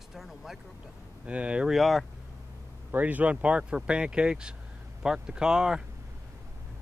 external microdome. Yeah, here we are. Brady's Run Park for pancakes. Parked the car.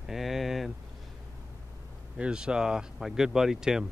And here's uh, my good buddy Tim.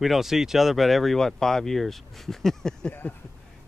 We don't see each other, but every, what, five years. Yeah.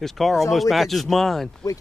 His car That's almost matches s- mine. We,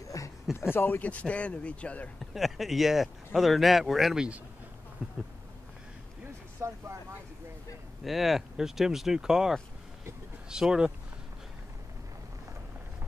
that's all we can stand of each other. yeah. Other than that, we're enemies. Usually sunflower mine's a Grand Am. Yeah, here's Tim's new car. Sort of.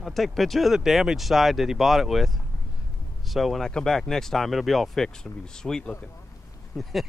I'll take a picture of the damaged side that he bought it with. So when I come back next time, it'll be all fixed. It'll be sweet looking. this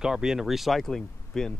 car be in the recycling bin.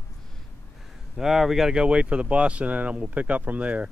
All right, we got to go wait for the bus and then we'll pick up from there.